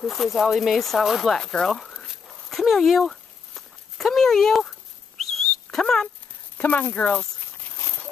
This is Elley May's solid black girl. Come here, you. Come here, you. Come on. Come on, girls.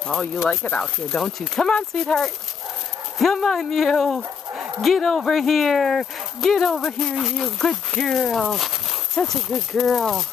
Oh, you like it out here, don't you? Come on, sweetheart. Come on, you. Get over here. Get over here, you. Good girl. Such a good girl.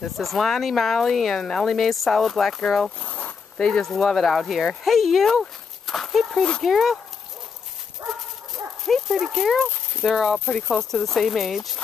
This is Lonnie, Molly, and Elley May's solid black girl. They just love it out here. Hey, you. Hey, pretty girl. Girl. They're all pretty close to the same age.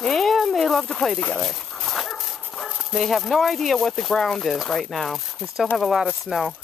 And they love to play together. They have no idea what the ground is right now. We still have a lot of snow.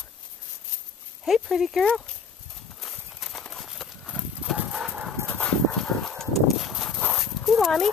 Hey, pretty girl. Hey, Lonnie.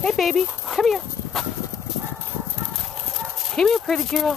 Hey, baby. Come here. Come here, pretty girl.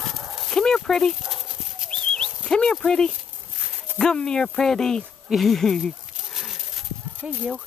Come here, pretty. Come here, pretty. Come here, pretty. Hey, you.